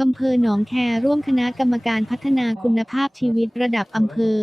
อำเภอหนองแคร่วมคณะกรรมการพัฒนาคุณภาพชีวิตระดับอำเภอ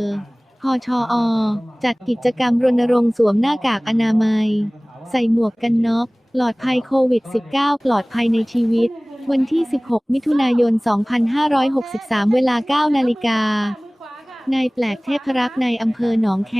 พชอจัดกิจกรรมรณรงค์สวมหน้ากากอนามัย ใส่หมวกกันน็อกปลอดภัยโควิด -19 ปลอดภัยในชีวิต วันที่ 16 มิถุนายน 2563 เวลา 9 นาฬิกานายแปลกเทพรักษ์ในอำเภอหนองแค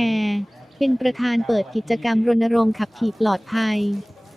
เป็นประธานเปิดกิจกรรมรณรงค์ขับขี่ปลอดภัย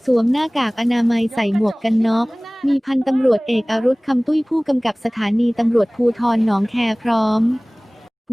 สวมหน้ากากอนามัยใส่หมวกกันน็อก มีพันตำรวจเอกอรุธคำตุ้ยผู้กำกับสถานีตำรวจภูทรหนองแคพร้อม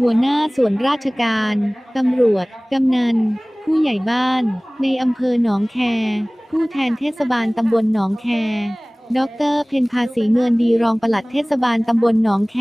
หัวหน้าส่วนราชการ ตำรวจ กำนัน ผู้ใหญ่บ้าน ในอำเภอหนองแค ผู้แทนเทศบาลตำบลหนองแค ดร เพนภาษีเงินดีรองปลัดเทศบาลตำบลหนองแค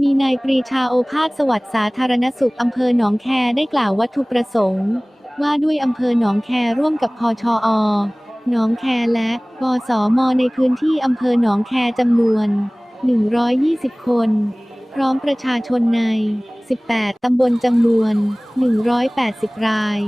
มีนายปรีชาโอภาสสวัสดิ์สาธารณสุขอำเภอหนองแคได้กล่าววัตถุประสงค์ ว่าด้วยอำเภอหนองแคร่วมกับพชอ หนองแคและกสมในพื้นที่อำเภอหนองแคจำนวน 120 คน พร้อมประชาชนใน 18 ตำบลจำนวน 180 ราย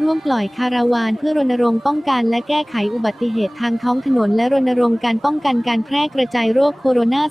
ร่วมปล่อยคาราวานเพื่อรณรงค์ป้องกันและแก้ไขอุบัติเหตุทางท้องถนนและรณรงค์การป้องกันการแพร่กระจายโรคโคโรนา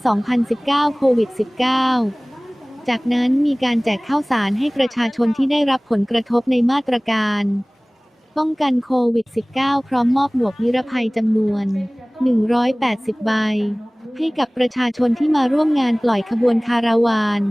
2019 โควิด -19 จากนั้นมีการแจกข้าวสารให้ประชาชนที่ได้รับผลกระทบในมาตรการ ป้องกันโควิด -19 พร้อมมอบหมวกนิรภัยจำนวน 180 ใบ ให้กับประชาชนที่มาร่วมงานปล่อยขบวนคาราวาน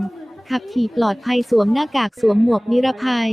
ขับขี่ปลอดภัยสวมหน้ากากสวมหมวกนิรภัย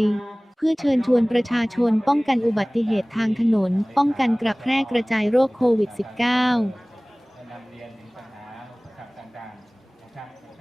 เพื่อเชิญชวนประชาชนป้องกันอุบัติเหตุทางถนน ป้องกันกระแพร่กระจายโรคโควิด -19 ก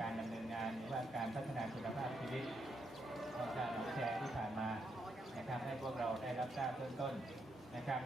ารดำเนินงานหรือว่าการพัฒนาคุณภาพชีวิตของชาวหนองแคที่ผ่านมา นะครับให้พวกเราได้รับทราบเบื้องต้นนะครับ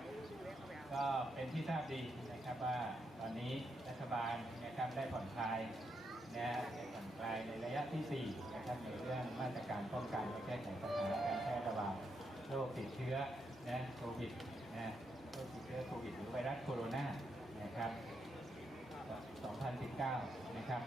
ก็เป็นที่ทราบดีนะครับว่าตอนนี้รัฐบาลนะครับได้ผ่อนคลายนะฮะได้ผ่อนคลายในระยะที่4นะครับในเรื่องมาตรการป้องกันและแก้ไขปัญหาการแพร่ระบาดโรคติดเชื้อนะโควิดนะโรคติดเชื้อโควิดหรือไวรัสโคโรนานะครับ 2019 นะครับ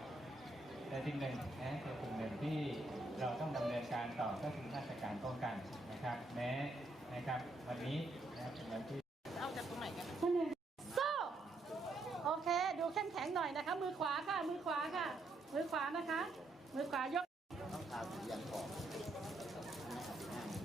แต่สิ่งหนึ่งนะคือสิ่งหนึ่งที่เราต้องดำเนินการต่อก็คือมาตรการป้องกันนะครับ แม้นะครับวันนี้นะเป็นวันที่เอาจากตรงไหนกันคนหนึ่งโซ่โอเค ดูเข้มแข็งหน่อยนะคะ มือขวาค่ะ มือขวาค่ะ มือขวานะคะ มือขวายก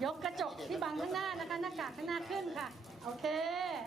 ยกกระจกที่บังข้างหน้านะคะ หน้ากากข้างหน้าขึ้นค่ะ โอเค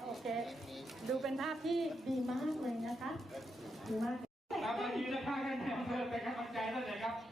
โอเค ดูเป็นภาพที่ดีมากเลยนะคะ ดีมาก ครับวันนี้นะครับให้แทนเพื่อเป็นกำลังใจนั่นเลยครับ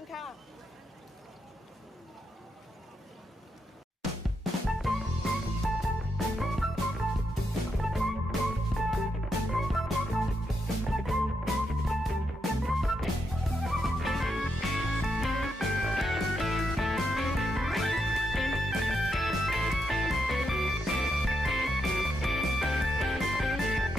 ญค่ะ